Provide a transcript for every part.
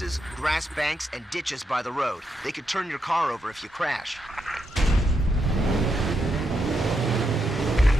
faces, grass banks, and ditches by the road. They could turn your car over if you crash.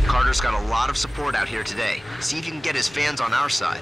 Carter's got a lot of support out here today. See if you can get his fans on our side.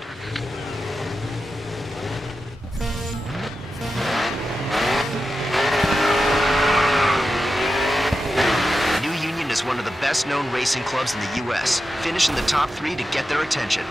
New Union is one of the best known racing clubs in the U.S. Finish in the top three to get their attention.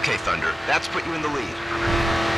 Okay, Thunder, that's put you in the lead.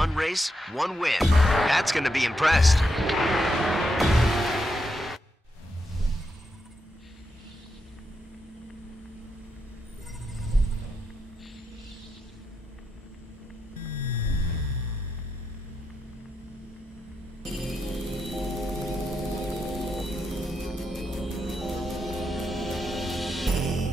One race, one win. Pat's gonna be impressed.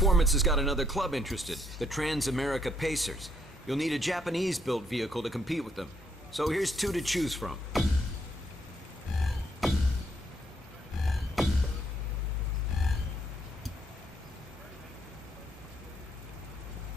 Performance has got another club interested, the Trans-America Pacers. You'll need a Japanese-built vehicle to compete with them. So here's two to choose from.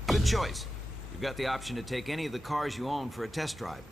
Good choice. You've got the option to take any of the cars you own for a test drive.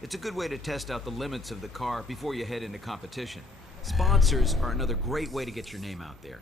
It's a good way to test out the limits of the car before you head into competition. Sponsors are another great way to get your name out there.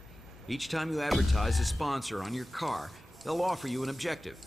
Each time you advertise a sponsor on your car, they'll offer you an objective.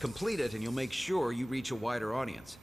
Complete it and you'll make sure you reach a wider audience.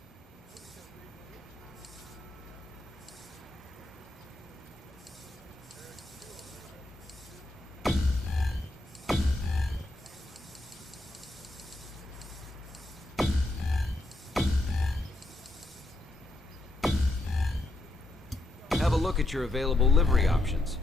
Have a look at your available livery options.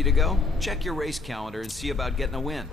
Ready to go? Check your race calendar and see about getting a win.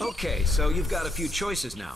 Okay, so you've got a few choices now.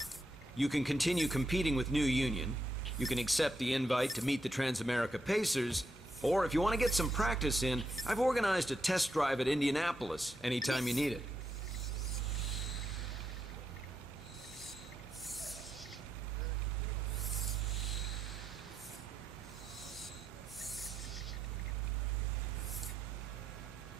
You can continue competing with New Union, you can accept the invite to meet the Transamerica Pacers, or if you want to get some practice in, I've organized a test drive at Indianapolis anytime you need it.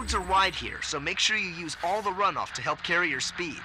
Roads are wide here, so make sure you use all the runoff to help carry your speed.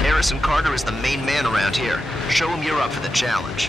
Harrison Carter is the main man around here. Show him you're up for the challenge.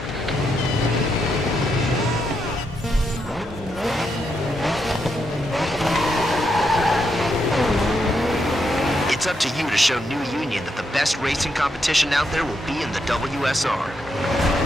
It's up to you to show New Union that the best racing competition out there will be in the WSR.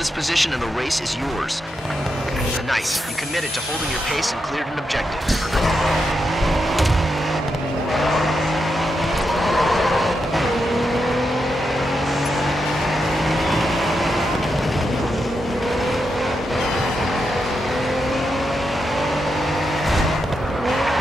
This position and the race is yours. Nice. You committed to holding your pace and cleared an objective.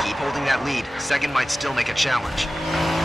Keep holding that lead. Second might still make a challenge.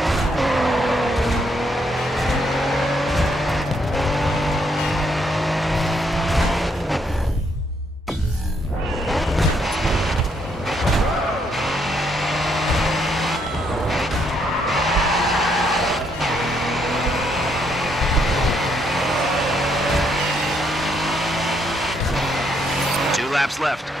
Left.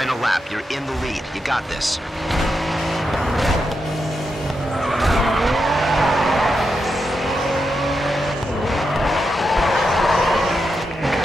Final lap. You're in the lead. You got this.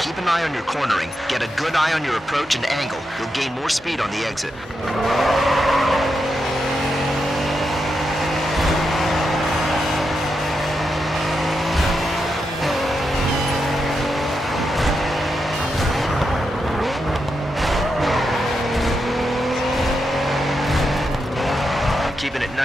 Keep an eye on your cornering. Get a good eye on your approach and angle. You'll gain more speed on the exit.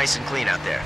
Nice and clean out there.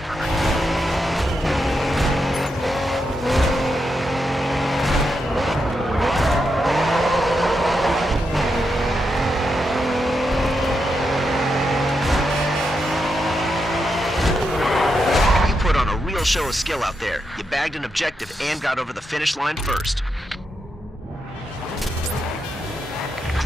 You put on a real show of skill out there. You bagged an objective and got over the finish line first.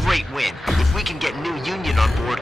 Great win. If we can get New Union on board,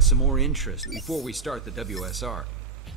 generate some more interest before we start the WSR.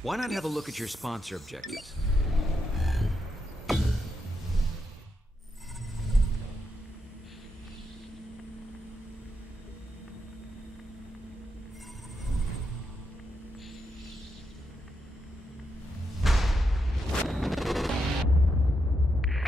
Why not have a look at your sponsor objectives?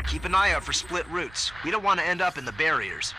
keep an eye out for split routes. We don't want to end up in the barriers.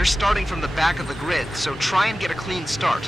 You're starting from the back of the grid, so try and get a clean start.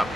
up.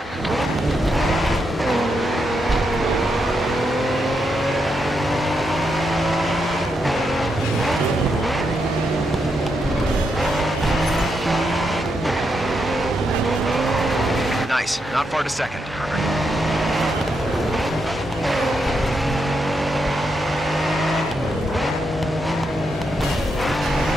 Nice. Not far to second.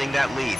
Defending that lead.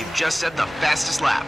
You've just set the fastest lap.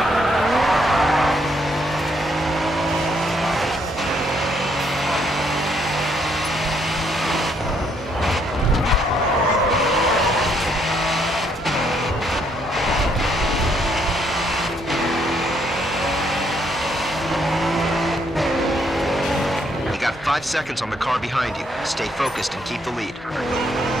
You got five seconds on the car behind you. Stay focused and keep the lead.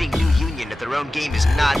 Beating New Union at their own game is not...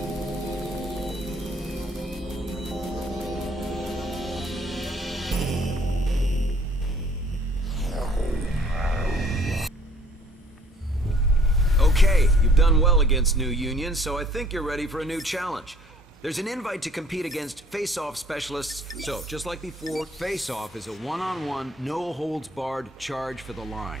against New Union, so I think you're ready for a new challenge. There's an invite to compete against face-off specialists. So, just like before, face-off is a one-on-one, no-holds-barred charge for the line.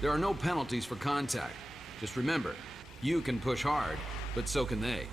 There are no penalties for contact. Just remember, you can push hard, but so can they.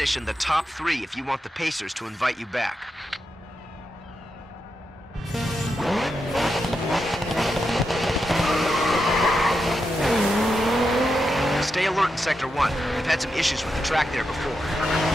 Finish in the top three if you want the Pacers to invite you back. Stay alert in Sector 1. We've had some issues with the track there before.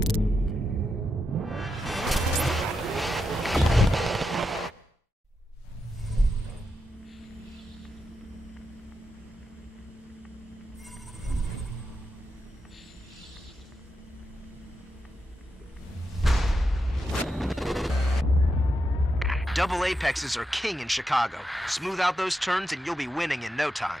Double apexes are king in Chicago. Smooth out those turns and you'll be winning in no time.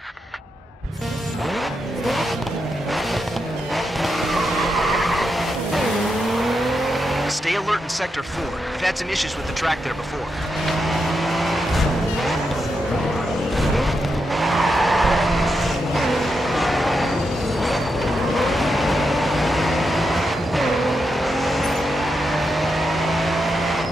Stay alert in Sector 4. I've had some issues with the track there before.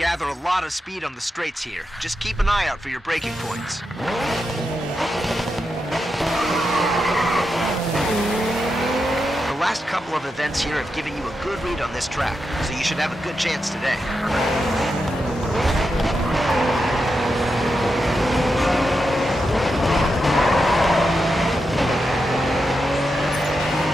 Gather a lot of speed on the straights here. Just keep an eye out for your braking points. The last couple of events here have given you a good read on this track, so you should have a good chance today.